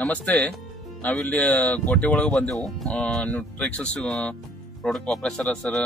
ನಮಸ್ತೆ. ನಾವಿಲ್ಲಿ ಕೋಟೆ ಒಳಗೆ ಬಂದೆವು. ನ್ಯೂಟ್ರಿಕ್ಸಸ್ product professor sir?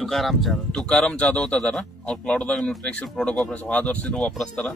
Tukaram Jadhav. Tukaram Jadhav ಅಂತ ಅದಾರ. ಅವ್ರ ಪ್ಲಾಟ್ದಾಗ ನ್ಯೂಟ್ರಿಕ್ಸ್ ಪ್ರಾಡಕ್ಟ್ ವಾಪರ್ಸ್ ಹೋದ ವರ್ಷ ಇದು ವಾಪರ್ಸ್ತಾರ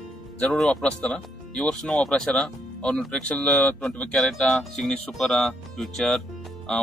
ಜರೂರ್ ವಾಪರ್ಸ್ತಾರ ಈ ವರ್ಷನೂ ವಾಪರ್ಸ್ಯಾರ ಅವ್ರ ನ್ಯೂಟ್ರಿಕ್ಷಲ್ ಟ್ವೆಂಟಿ ಫೈವ್ ಕ್ಯಾರೆಟ್ ಸಿಗ್ನಿ ಸೂಪರ್ ಫ್ಯೂಚರ್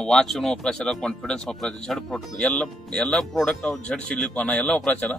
ವಾಚ್ನು ವಾಪರ್ಸ್ಯಾರ ಕಾನ್ಫಿಡೆನ್ಸ್ ವಾಪರ್ಸ್ಯಾರ ಝಡ್ ಪ್ರಾಡಕ್ಟ್ ಎಲ್ಲ ಎಲ್ಲ ಪ್ರಾಡಕ್ಟ್ ಅವ್ರು ಝಡ್ ಸಿಲಿಕಾನ ಎಲ್ಲ ವಾಪರ್ಸ್ಯಾರ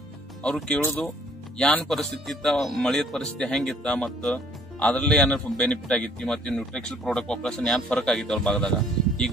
ಅವ್ರು ಕೇಳುದು ಯಾನ್ ಪರಿಸ್ಥಿತಿ ಇತ್ತ ಮಳೆಯ ಪರಿಸ್ಥಿತಿ ಹೆಂಗಿತ್ತ ಮತ್ತ ಅದ್ರಲ್ಲಿ ಏನಾರ ಬೆನಿಫಿಟ್ ಆಗಿತ್ತು ಮತ್ತೆ ನ್ಯೂಟ್ರಿಕ್ಷಲ್ ಪ್ರಾಡಕ್ಟ್ ಆಪರೇಷನ್ ಏನ್ ಫರ್ಕ್ ಆಗಿತ್ತು ಅವ್ರ ಭಾಗದಾಗ? ಈಗ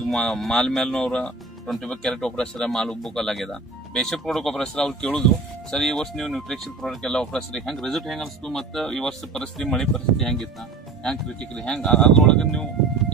ಮಾಲ್ ಮೇಲ್ನವ್ರ ಟ್ವೆಂಟಿ ಫೈವ್ ಕ್ಯಾರೆಟ್ ಆಪರೇಷನ್ ಮಾಲ್ ಉಬ್ಬುಕಲ್ಲಾಗ್ಯದ. ಬೇಸಿಕ್ ಪ್ರಾಡಕ್ಟ್ ಆಪರೇಷನ್ ಅವ್ರು ಕೇಳುದು ಸರ್ ಈ ವರ್ಷ ನೀವು ನ್ಯೂಟ್ರಿಕ್ಷನ್ ಪ್ರಾಡಕ್ಟ್ ಎಲ್ಲ ಆಪರೇಷನ್ ಹೆಂಗ್ ರಿಸಲ್ಟ್ ಹೆಂಗ್ ಅನಿಸ್ತು ಮತ್ತೆ ಈ ವರ್ಷ ಪರಿಸ್ಥಿತಿ ಮಳೆ ಪರಿಸ್ಥಿತಿ ಹೆಂಗಿತ್ತ? ಹೆಂಗ್ ಕ್ರಿಟಿಕಲಿ ಹೆಂಗ್? ಅದ್ರೊಳಗೆ ನೀವು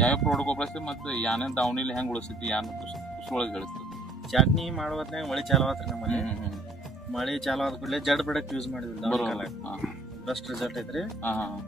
ಯಾವ ಪ್ರಾಡಕ್ಟ್ ಆಪರೇಷನ್ ಮತ್ತೆ ಯಾನೇ ದಾವಣಿಲಿ ಹೆಂಗ್ ಉಳಿಸ್ತೈತಿ ಯಾನ ಒಳಗೆ ಹೇಳ್ತೀರಿ ಚಟ್ನಿ ಮಾಡುವತ್ನಾಗ ಮಳೆ ಚಾಲು ಆತ್ರಿ ನಮ್ಮಲ್ಲಿ. ಮಳೆ ಚಾಲು ಆದ ಕೂಡಲೇ ಜಡ್ ಪ್ರಾಡಕ್ಟ್ ಯೂಸ್ ಮಾಡಿದ್ರು ಬರೋಲ್ಲ ಬೆಸ್ಟ್ ರಿಸಲ್ಟ್ ಐತ್ರಿ.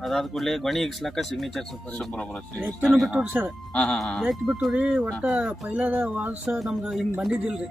ಅದಾದ ಕೂಡಲೇ ಗೊಣಿ ಇಗ್ಸ್ಲಾಕ ಸಿಗ್ನೇಚರ್ ಸೂಪರ್ ಸೂಪರ್ ಆಪರೇಷನ್ ಎತ್ತಿನ ಬಿಟ್ಟು ಸರ್ ಹಾ ಹಾ ಹಾ. ಎತ್ ಬಿಟ್ಟು ರೀ ಒಟ್ಟ ಪೈಲಾದ ವಾಲ್ಸ್ ನಮ್ದು ಹಿಂಗ್ ಬಂದಿದ್ದಿಲ್ರಿ.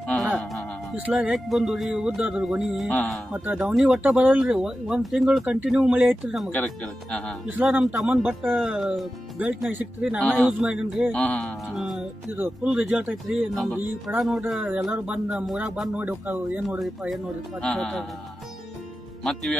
ಬಿಸ್ಲಾಗ ಎಕ್ ಬಂದು ರೀ ಉದ್ದ ಅದ್ರ ಗೊನಿ ಮತ್ತ ದವನಿ ಒಟ್ಟ ಬರಲ್ರಿ ಒಂದ್ ತಿಂಗಳು ಕಂಟಿನ್ಯೂ ಮಳೆ ಐತ್ರಿ ನಮ್ಗೆ. ಕರೆಕ್ಟ್ ಕರೆಕ್ಟ್ ಹಾ ಹಾ. ಬಿಸ್ಲಾಗ ನಮ್ ತಮ್ಮನ್ ಬಟ್ ಬೆಲ್ಟ್ ನಾಗ ಸಿಕ್ತ್ರಿ ನಾನ ಯೂಸ್ ಮಾಡಿನ್ರಿ. ಹಾ ಇದು ಫುಲ್ ರಿಸಲ್ಟ್ ಐತ್ರಿ. ನಮ್ದು ಈ ಪಡ ನೋಡ್ರ ಎಲ್ಲಾರು ಬಂದ್ ಮೂರಾಗ ಬಂದ್ ನೋಡಿ ಹೋಗ್ತಾವ. ಏನ್ ನೋಡ್ರಿಪ್ಪ ಏನ್ ನೋಡ್ರಿಪ್ಪ ಮತ್ತೆ ಇವ್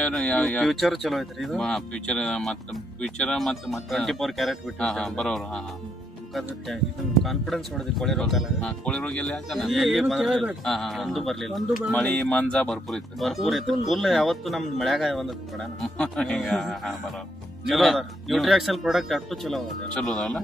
ಫ್ಯೂಚರ್ ಚಲೋ ಐತ್ರಿ ಇದು? ಫ್ಯೂಚರ್ ಮತ್ತೆ ಫ್ಯೂಚರ್ ಮತ್ತೆ ಮತ್ತೆ ಟ್ವೆಂಟಿ ಫೋರ್ ಕ್ಯಾರೆಟ್ ಬಿಟ್ಟು ಬರೋರು ಹಾ ಕಾನ್ಫಿಡೆನ್ಸ್ ಹೊಡೆದಿ ಕೊಳೆ ರೋಗ ಹಾ ಕೋಳಿ ರೋಗ ಎಲ್ಲಿ ಒಂದು ಬರ್ಲಿಲ್ಲ. ಮಳಿ ಮಂಜ ಭರ್ಪೂರ್ ಇತ್ತು. ಭರ್ಪೂರ್ ಇತ್ತು. ಫುಲ್ ಯಾವತ್ತು ನಮ್ ಮಳ್ಯಾಗ ಒಂದು ಕೊಡ ನ್ಯೂಟ್ರಿಯಾಕ್ಸಲ್ ಪ್ರಾಡಕ್ಟ್ ಅಷ್ಟು ಚಲೋ ಅದ ಚಲೋ ಅದಾವಲ್ಲ?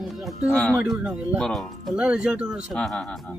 ಬರೋ ಎಲ್ಲ ರಿಸಲ್ಟ್ ಅದಾವ ಸರ್ ಹಾ ಹಾ ಹಾ ಹಾ.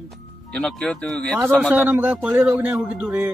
ಏನೋ ಕೇಳ್ತೀವಿ ಆದ ವರ್ಷ ನಮ್ಗ ಕೊಳೆ ರೋಗನೇ ಹೋಗಿದ್ದು ರೀ.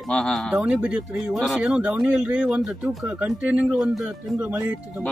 ದವನಿ ಬಿದ್ದಿತ್ರಿ. ಈ ವರ್ಷ ಏನು ದವನಿ ಇಲ್ರಿ ಒಂದ್ ತಿಂಗ್ ಕಂಟಿನ್ಯೂ ಒಂದ್ ತಿಂಗಳು ಮಳೆ ಇತ್ತು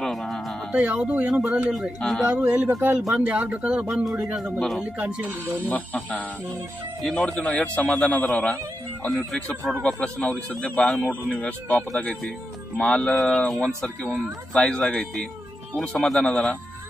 ಮತ್ತೆ ಯಾವ್ದು ಏನು ಬರಲಿಲ್ರಿ. ಈಗಾದ್ರು ಎಲ್ಲಿ ಬೇಕಾ ಅಲ್ಲಿ ಬಂದ್ ಯಾರ್ ಬೇಕಾದ್ರೂ ಬಂದ್ ನೋಡಿ ಎಲ್ಲಿ ಕಾಣಿಸಿಲ್ರಿ ದವನಿ ಈಗ ನೋಡ್ತೀವಿ ನಾವು ಎಷ್ಟು ಸಮಾಧಾನ ಅದ್ರ ಅವ್ರ. ಅವ್ರ ನ್ಯೂಟ್ರಿಕ್ಸ್ ಪ್ರಾಡಕ್ಟ್ ಆಪರೇಷನ್ ಅವ್ರಿಗೆ ಸದ್ಯ ಬಾಗ್ ನೋಡ್ರಿ ನೀವು ಎಷ್ಟು ಟಾಪ್ ಐತಿ. ಮಾಲ್ ಒಂದ್ ಸರ್ಕಿ ಒಂದ್ ಪ್ರೈಸ್ ಆಗೈತಿ ಪೂರ್ಣ ಸಮಾಧಾನ ಅದಾರ.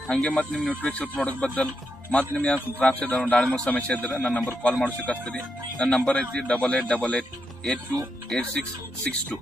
ಹಂಗೆ ಮತ್ತೆ ನಿಮ್ ನ್ಯೂಟ್ರಿಕ್ಸ್ ಪ್ರಾಡಕ್ಟ್ ಬದಲ್ ಮತ್ತೆ ನಿಮ್ಗೆ ಏನಾದ್ರು ದ್ರಾಕ್ಷಿ ದಾಳಿಂಬೆ ಸಮಸ್ಯೆ ಇದ್ರೆ ನನ್ನ ನಂಬರ್ ಕಾಲ್ ಮಾಡ್ಸಕ್ಕಾಗ್ತದೆ ನನ್ನ ನಂಬರ್ ಐತಿ double eight double eight eight two eight six six two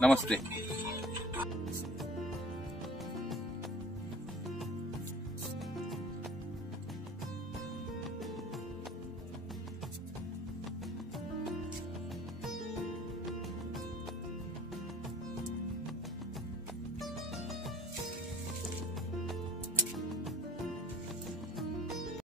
ನಮಸ್ತೆ.